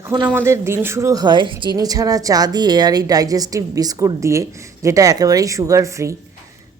এখন আমাদের দিন শুরু হয় চিনি ছাড়া চা দিয়ে আর এই ডাইজেস্টিভ বিস্কুট দিয়ে, যেটা একেবারেই সুগার ফ্রি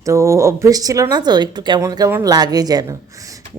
তো অভ্যেস ছিল না তো, একটু কেমন কেমন লাগে যেন।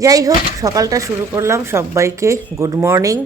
যাই হোক, সকালটা শুরু করলাম সবাইকে। গুড মর্নিং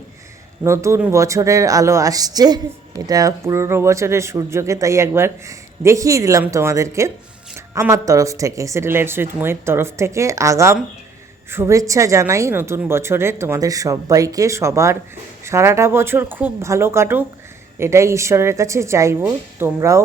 নতুন বছরের আলো আসছে। এটা পুরনো বছরের সূর্যকে তাই একবার দেখিয়ে দিলাম তোমাদেরকে। আমার তরফ থেকে স্যাটেলাইট সুইথ ময়ের তরফ থেকে আগাম শুভেচ্ছা জানাই নতুন বছরে তোমাদের সবাইকে। সবার সারাটা বছর খুব ভালো কাটুক, এটাই ঈশ্বরের কাছে চাইব। তোমরাও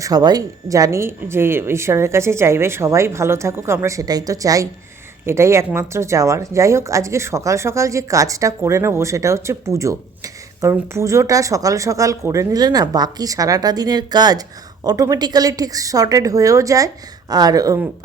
সবাই জানি যে ঈশ্বরের কাছে চাইবে, সবাই ভালো থাকুক, আমরা সেটাই তো চাই, এটাই একমাত্র চাওয়ার। যাই হোক, আজকে সকাল সকাল যে কাজটা করে নেব সেটা হচ্ছে পুজো। কারণ পুজোটা সকাল সকাল করে নিলে না বাকি সারাটা দিনের কাজ অটোমেটিক্যালি ঠিক শর্টেড হয়েও যায়। আর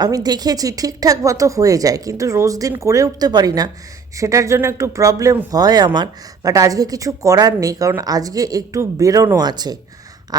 আমি দেখেছি ঠিকঠাক মতো হয়ে যায়, কিন্তু রোজ দিন করে উঠতে পারি না। সেটার জন্য একটু প্রবলেম হয় আমার বাট আজকে কিছু করার নেই, কারণ আজকে একটু বেরোনো আছে।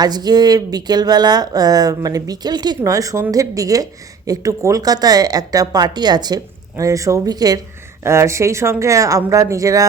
আজকে বিকেলবেলা মানে বিকেল ঠিক নয়, সন্ধ্যের দিকে একটু কলকাতায় একটা পার্টি আছে সৌভিকের আর সেই সঙ্গে আমরা নিজেরা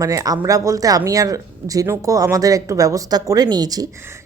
মানে আমরা বলতে আমি আর ঝিনুকও আমাদের একটু ব্যবস্থা করে নিয়েছি।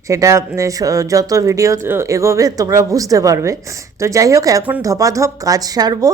সেটা যত ভিডিও এগোবে তোমরা বুঝতে পারবে। তো যাই হোক, এখন ধপাধপ কাজ সারবো।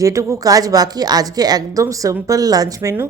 যেটুকু কাজ বাকি, আজকে একদম সিম্পল লাঞ্চ মেনু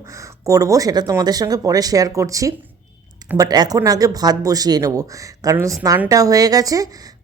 করব, সেটা তোমাদের সঙ্গে পরে শেয়ার করছি। বাট এখন আগে ভাত বসিয়ে নেব। কারণ স্নানটা হয়ে গেছে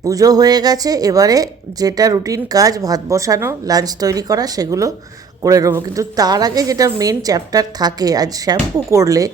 পুজো হয়ে গেছে, এবারে যেটা রুটিন কাজ, ভাত বসানো লাঞ্চ তৈরি করা, সেগুলো করে নেব। কিন্তু তার আগে যেটা মেন চ্যাপ্টার থাকে, আজ শ্যাম্পু করলে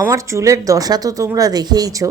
আমার চুলের দশা তো তোমরা দেখেইছো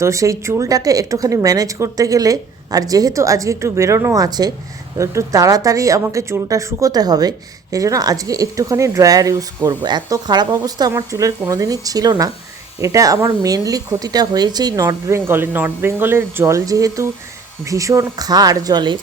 তো সেই চুলটাকে একটুখানি ম্যানেজ করতে গেলে, আর যেহেতু আজকে একটু বেরোনো আছে একটু তাড়াতাড়ি আমাকে চুলটা শুকোতে হবে, সেই জন্য আজকে একটুখানি ড্রায়ার ইউজ করব। এত খারাপ অবস্থা আমার চুলের কোনোদিনই ছিল না এটা আমার মেনলি ক্ষতিটা হয়েছেই নর্থ বেঙ্গলে নর্থ বেঙ্গলের জল যেহেতু ভীষণ খার জলে,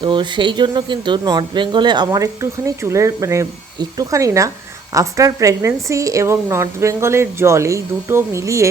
তো সেই জন্য কিন্তু নর্থ বেঙ্গলে আমার একটুখানি চুলের মানে একটুখানি না আফটার প্রেগনেন্সি এবং নর্থ বেঙ্গলের জল, এই দুটো মিলিয়ে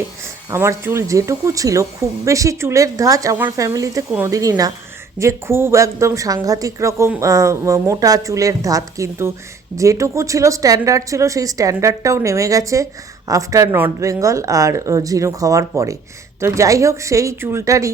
আমার চুল যেটুকু ছিল, খুব বেশি চুলের ধাঁচ আমার ফ্যামিলিতে কোনোদিনই না। যে খুব একদম সাংঘাতিক রকম মোটা চুলের ধাত কিন্তু যেটুকু ছিল স্ট্যান্ডার্ড ছিল, সেই স্ট্যান্ডার্ডটাও নেমে গেছে আফটার নর্থ বেঙ্গল আর ঝিনুক হওয়ার পরে। তো যাই হোক, সেই চুলটারই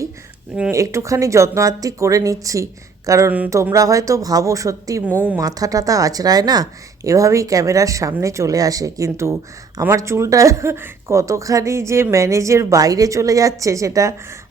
একটুখানি যত্নার্থী করে নিচ্ছি। কারণ তোমরা হয়তো ভাবো, সত্যি মৌ মাথা টাথা আঁচড়ায় না? এভাবেই ক্যামেরার সামনে চলে আসে। কিন্তু আমার চুলটা কতখানি যে ম্যানেজের বাইরে চলে যাচ্ছে, সেটা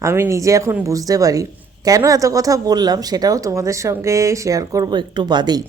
আমি নিজে এখন বুঝতে পারি। কেন এত কথা বললাম সেটাও তোমাদের সঙ্গে শেয়ার করব একটু বাদেই।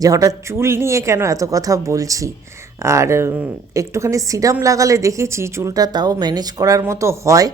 যে হঠাৎ চুল নিয়ে কেন এত কথা বলছি? আর একটুখানি সিরাম লাগালে দেখেছি চুলটা তাও ম্যানেজ করার মতো হয়।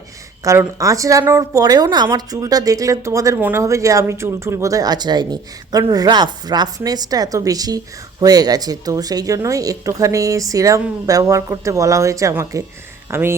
কারণ আঁচড়ানোর পরেও না আমার চুলটা দেখলে তোমাদের মনে হবে যে আমি চুল টুল বোধহয় আঁচড়াইনি। কারণ রাফ রাফনেসটা এত বেশি হয়ে গেছে। তো সেই জন্যই একটুখানি সিরাম ব্যবহার করতে বলা হয়েছে আমাকে। আমি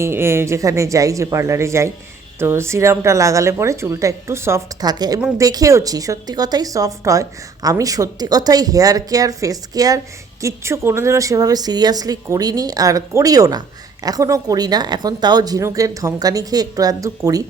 যেখানে যাই, যে পার্লারে যাই তো সিরামটা লাগালে পরে চুলটা একটু সফট থাকে এবং দেখেওছি সত্যি কথাই সফট হয়। আমি সত্যি কথাই হেয়ার কেয়ার ফেস কেয়ার কিচ্ছু কোনোদিনও সেভাবে সিরিয়াসলি করিনি আর করিও না। এখনও করি না, এখন তাও ঝিনুকের ধমকানি খেয়ে একটু আধটু করি।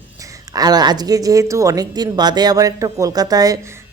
আর আজকে যেহেতু অনেক দিন বাদে আবার একটা কলকাতায়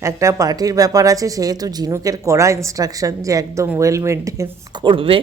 একটা পার্টির ব্যাপার আছে, সেহেতু ঝিনুকের কড়া ইনস্ট্রাকশন যে একদম ওয়েল মেনটেন করবে,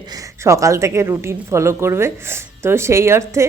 সকাল থেকে রুটিন ফলো করবে। তো সেই অর্থে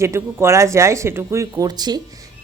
যেটুকু করা যায় সেটুকুই করছি।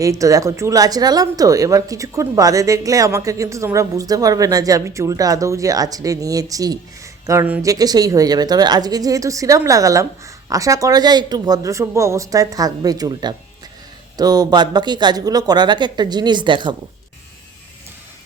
এই তো দেখো, চুল আঁচড়ালাম তো, এবার কিছুক্ষণ বাদে দেখলে আমাকে কিন্তু তোমরা বুঝতে পারবে না যে আমি চুলটা আদৌ যে আঁচড়ে নিয়েছি, কারণ যেকে সেই হয়ে যাবে। তবে আজকে যেহেতু সিরাম লাগালাম, আশা করা যায় একটু ভদ্রসভ্য অবস্থায় থাকবে চুলটা। তো বাদবাকি কাজগুলো করার আগে একটা জিনিস দেখাবো।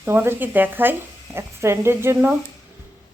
তোমাদেরকে দেখাই এক ফ্রেন্ডের জন্য।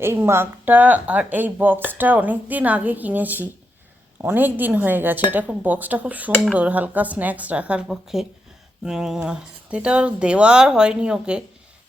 এই মাগটা আর এই বক্সটা অনেক দিন আগে কিনেছি। অনেক দিন হয়ে গেছে। এটা খুব বক্সটা খুব সুন্দর, হালকা স্ন্যাক্স রাখার পক্ষে। এটা ওর দেওয়ার হয়নি ওকে।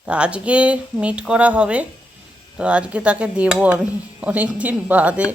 তা আজকে মিট করা হবে। তো আজকে তাকে দেবো আমি। অনেক দিন বাদে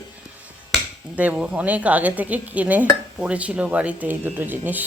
দেব। অনেক আগে থেকে কিনে পড়েছিল বাড়িতে এই দুটো জিনিস।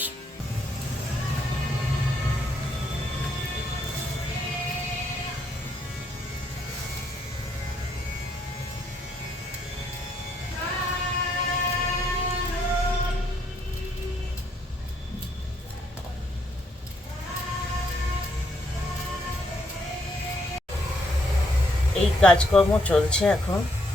কাজকর্ম চলছে এখন।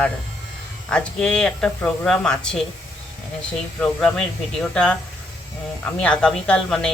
আর আজকে একটা প্রোগ্রাম আছে। সেই প্রোগ্রামের ভিডিওটা আমি আগামীকাল মানে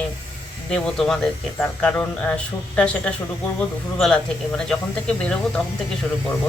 দেবো তোমাদেরকে। তার কারণ শ্যুটটা সেটা শুরু করব দুপুরবেলা থেকে। মানে যখন থেকে বেরোবো তখন থেকে শুরু করব।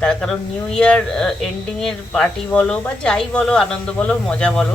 তার কারণ নিউ ইয়ার এন্ডিংয়ের পার্টি বলো বা যাই বলো, আনন্দ বলো, মজা বলো,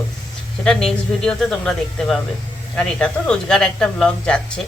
সেটা নেক্সট ভিডিওতে তোমরা দেখতে পাবে। আর এটা তো রোজগার একটা ব্লগ যাচ্ছে।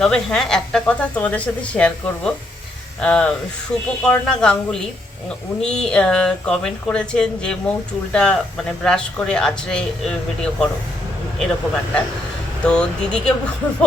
তবে হ্যাঁ একটা কথা তোমাদের সাথে শেয়ার করব। সুপকর্ণা গাঙ্গুলি, উনি কমেন্ট করেছেন যে, মৌ, চুলটা মানে ব্রাশ করে আছড়ে ভিডিও করো। এরকম একটা। তো দিদিকে বলব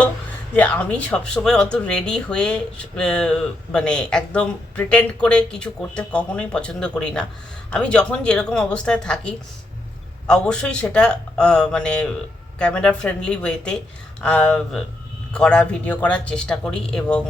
যে, আমি সবসময় অত রেডি হয়ে মানে একদম প্রিটেন্ড করে কিছু করতে কখনোই পছন্দ করি না। আমি যখন যেরকম অবস্থায় থাকি, অবশ্যই সেটা মানে ক্যামেরা ফ্রেন্ডলি ওয়েতে করা ভিডিও করার চেষ্টা করি এবং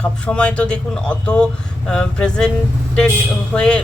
সব সময় তো দেখুন, অত প্রেজেন্টেড হয়ে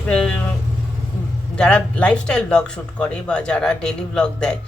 যারা লাইফস্টাইল ব্লগ শ্যুট করে বা যারা ডেলি ব্লগ দেয়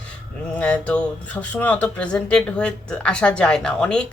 তো সবসময় অত প্রেজেন্টেড হয়ে আসা যায় না। অনেক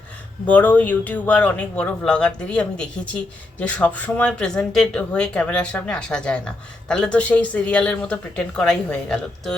বড় ইউটিউবার অনেক বড় ব্লগারদেরই আমি দেখেছি যে সব সময় প্রেজেন্টেড হয়ে ক্যামেরার সামনে আসা যায় না। তাহলে তো সেই সিরিয়ালের মতো প্রিটেন্ড করাই হয়ে গেল। তো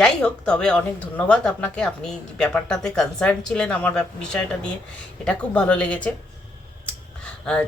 যাই হোক, তবে অনেক ধন্যবাদ আপনাকে। আপনি ব্যাপারটাতে কনসার্ন ছিলেন আমার বিষয়টা নিয়ে। এটা খুব ভালো লেগেছে।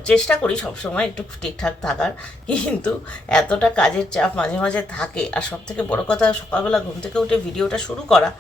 চেষ্টা করি সবসময় একটু ঠিকঠাক থাকার। কিন্তু এতটা কাজের চাপ মাঝে মাঝে থাকে। আর সব থেকে বড়ো কথা, সকালবেলা ঘুম থেকে উঠে ভিডিওটা শুরু করা।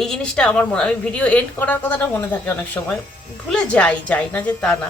এই জিনিসটা আমার মনে, আমি ভিডিও এন্ড করার কথাটা মনে থাকে অনেক সময়। ভুলে যাই যাই না যে তা না।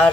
আর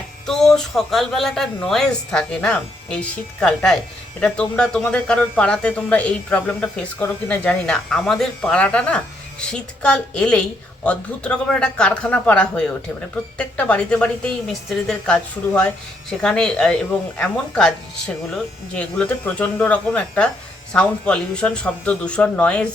এত সকালবেলাটা নয়েজ থাকে না এই শীতকালটায়। এটা তোমরা তোমাদের কারোর পাড়াতে তোমরা এই প্রবলেমটা ফেস করো কিনা জানি না। আমাদের পাড়াটা না শীতকাল এলেই অদ্ভুত রকমের একটা কারখানা পাড়া হয়ে ওঠে। মানে প্রত্যেকটা বাড়িতে বাড়িতেই মিস্ত্রিদের কাজ শুরু হয়। সেখানে এবং এমন কাজ সেগুলো, যেগুলোতে প্রচণ্ড রকম একটা সাউন্ড পলিউশন শব্দ দূষণ নয়েজ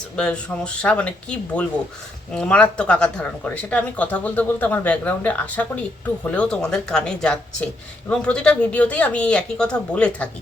সমস্যা মানে কি বলব মারাত্মক আকার ধারণ করে। সেটা আমি কথা বলতে বলতে আমার ব্যাকগ্রাউন্ডে আশা করি একটু হলেও তোমাদের কানে যাচ্ছে। এবং প্রতিটা ভিডিওতেই আমি এই একই কথা বলে থাকি।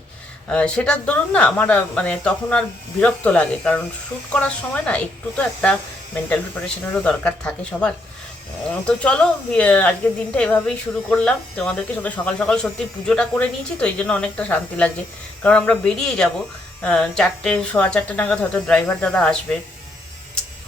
সেটার দরুন না আমার মানে তখন আর বিরক্ত লাগে, কারণ শ্যুট করার সময় না একটু তো একটা মেন্টাল প্রিপারেশনেরও দরকার থাকে সবার। তো চলো আজকের দিনটা এভাবেই শুরু করলাম। তোমাদেরকে সবাই সকাল সকাল সত্যি পুজোটা করে নিয়েছি, তো এই জন্য অনেকটা শান্তি লাগছে। কারণ আমরা বেরিয়ে যাব। চারটে, সোয়া চারটে নাগাদ হয়তো ড্রাইভার দাদা আসবে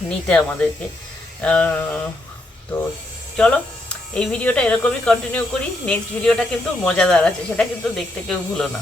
নিতে আমাদেরকে। তো চলো, এই ভিডিওটা এরকমই কন্টিনিউ করি। নেক্সট ভিডিওটা কিন্তু মজাদার আছে, সেটা কিন্তু দেখতে কেউ ভুলো না।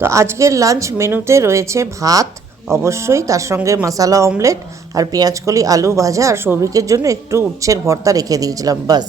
তো আজকের লাঞ্চ মেনুতে রয়েছে ভাত, অবশ্যই তার সঙ্গে মশালা অমলেট আর পেঁয়াজকলি আলু ভাজা আর সৌভিকের জন্য একটু উচ্ছের ভর্তা রেখে দিয়েছিলাম, বাস।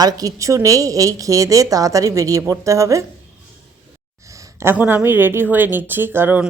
আর কিচ্ছু নেই, এই খেয়ে দিয়ে তাড়াতাড়ি বেরিয়ে পড়তে হবে। এখন আমি রেডি হয়ে নিচ্ছি, কারণ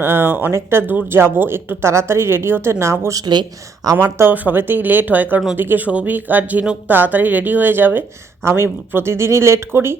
অনেকটা দূর যাব। একটু তাড়াতাড়ি রেডি হতে না বসলে আমার তো সবেতেই লেট হয়, কারণ ওদিকে সৌভিক আর ঝিনুক তাড়াতাড়ি রেডি হয়ে যাবে। আমি প্রতিদিনই লেট করি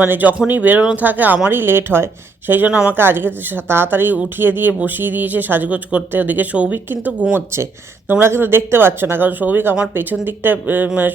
মানে যখনই বেরোনো থাকে আমারই লেট হয়। সেই জন্য আমাকে আজকে তাড়াতাড়ি উঠিয়ে দিয়ে বসিয়ে দিয়েছে, সাজগোজ করতে। ওদিকে সৌভিক কিন্তু ঘুমোচ্ছে। তোমরা কিন্তু দেখতে পাচ্ছ না, কারণ সৌভিক আমার পেছন দিকটা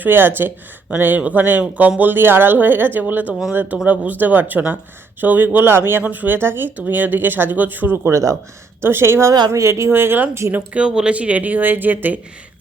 শুয়ে আছে। মানে ওখানে কম্বল দিয়ে আড়াল হয়ে গেছে বলে তোমাদের, তোমরা বুঝতে পারছ না। সৌভিক বলল, আমি এখন শুয়ে থাকি, তুমি ওদিকে সাজগোজ শুরু করে দাও। তো সেইভাবে আমি রেডি হয়ে গেলাম। ঝিনুককেও বলেছি রেডি হয়ে যেতে,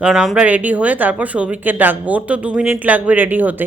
কারণ আমরা রেডি হয়ে তারপর সৌভিককে ডাকবো। ওর তো দু মিনিট লাগবে রেডি হতে।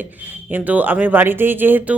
কিন্তু আমি বাড়িতেই যেহেতু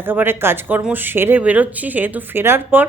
একেবারে কাজকর্ম সেরে বেরোচ্ছি, সেহেতু ফেরার পর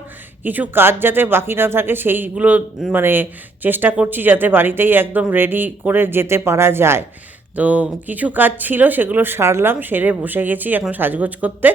কিছু কাজ যাতে বাকি না থাকে, সেইগুলো মানে চেষ্টা করছি যাতে বাড়িতেই একদম রেডি করে যেতে পারা যায়। তো কিছু কাজ ছিল, সেগুলো সারলাম, সেরে বসে গেছি এখন সাজগোজ করতে।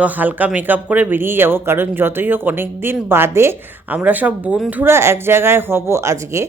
তো হালকা মেকআপ করে বেরিয়ে যাব, কারণ যতই হোক অনেক দিন বাদে আমরা সব বন্ধুরা এক জায়গায় হব আজকে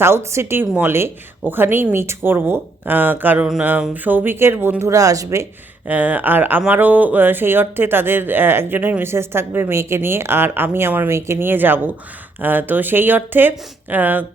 সাউথ সিটি মলে ওখানেই মিট করব কারণ সৌভিকের বন্ধুরা আসবে আর আমারও সেই অর্থে তাদের একজনের মিসেস থাকবে মেয়েকে নিয়ে, আর আমি আমার মেয়েকে নিয়ে যাব। তো সেই অর্থে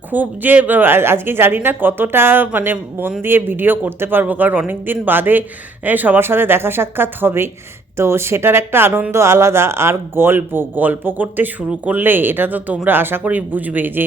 খুব যে আজকে জানি না কতটা মানে মন দিয়ে ভিডিও করতে পারব, কারণ অনেক দিন বাদে সবার সাথে দেখা সাক্ষাৎ হবে। তো সেটার একটা আনন্দ আলাদা। আর গল্প গল্প করতে শুরু করলে এটা তো তোমরা আশা করি বুঝবে যে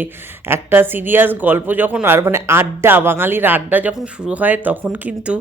একটা সিরিয়াস গল্প যখন আর মানে আড্ডা, বাঙালির আড্ডা যখন শুরু হয় তখন কিন্তু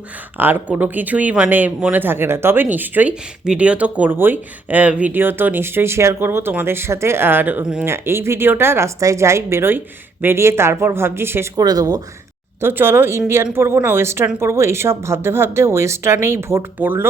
আর কোনো কিছুই মানে মনে থাকে না। তবে নিশ্চয়ই ভিডিও তো করবই ভিডিও তো নিশ্চয়ই শেয়ার করব তোমাদের সাথে। আর এই ভিডিওটা রাস্তায় যাই, বেরোই, বেরিয়ে তারপর ভাবছি শেষ করে দেবো। তো চলো ইন্ডিয়ান পড়ব না ওয়েস্টার্ন পড়ব এইসব ভাবতে ভাবতে ওয়েস্টার্নেই ভোট পড়ল।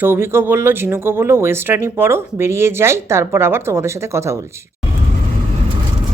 সৌভিকও বলল, ঝিনুকও বলল, ওয়েস্টার্নই পড়ো, বেরিয়ে যাই, তারপর আবার তোমাদের সাথে কথা বলছি।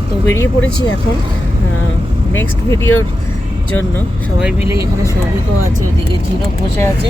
তো বেরিয়ে পড়েছি এখন নেক্সট ভিডিওর জন্য। সবাই মিলে এখানে সৌভিকও আছে, ওদিকে ঝিনুক বসে আছে।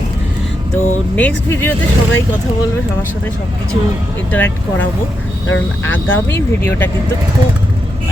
তো নেক্সট ভিডিওতে সবাই কথা বলবে, সবার সাথে সব কিছু ইন্টারাক্ট করাবো। কারণ আগামী ভিডিওটা কিন্তু খুব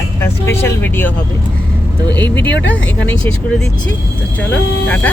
একটা স্পেশাল ভিডিও হবে। তো এই ভিডিওটা এখানেই শেষ করে দিচ্ছি। তো চলো, টাটা।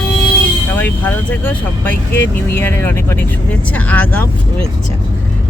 সবাই ভালো থেকো, সবাইকে নিউ ইয়ারের অনেক অনেক শুভেচ্ছা, আগাম শুভেচ্ছা।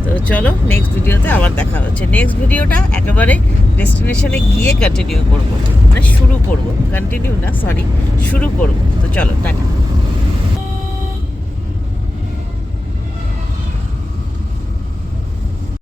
তো চলো নেক্সট ভিডিওতে আবার দেখা হচ্ছে। নেক্সট ভিডিওটা একেবারে ডেস্টিনেশনে গিয়ে কন্টিনিউ করব। মানে শুরু করব। কন্টিনিউ না সরি শুরু করব। তো চলো, টাটা।